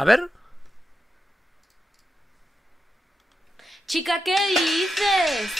A ver. Chica, ¿qué dices?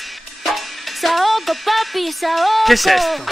Saoco, papi, saoco. ¿Qué es esto?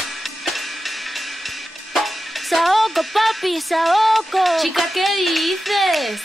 Saoco, papi, saoco. Chica, ¿qué dices?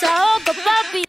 Saoco, papi.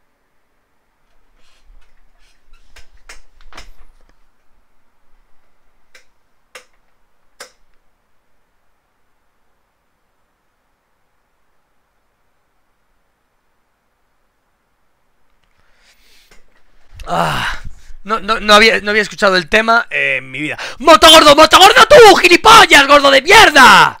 Ah, no, no, no, había, no había escuchado el tema en mi vida. ¡Moto gordo, moto gordo tú, gilipollas, gordo de mierda!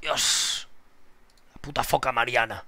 Dios. La puta foca mariana.